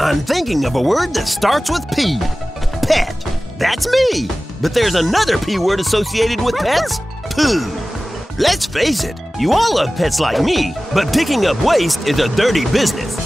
I'm thinking of a word that starts with P. Pet. That's me. But there's another P word associated with pets poo. Let's face it, you all love pets like me, but picking up waste is a dirty business.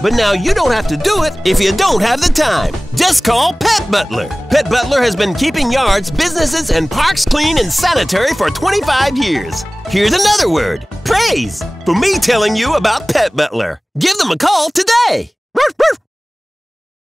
But now you don't have to do it if you don't have the time. Just call Pet Butler. Pet Butler has been keeping yards, businesses, and parks clean and sanitary for 25 years. Here's another word praise for me telling you about Pet Butler. Give them a call today woof, woof.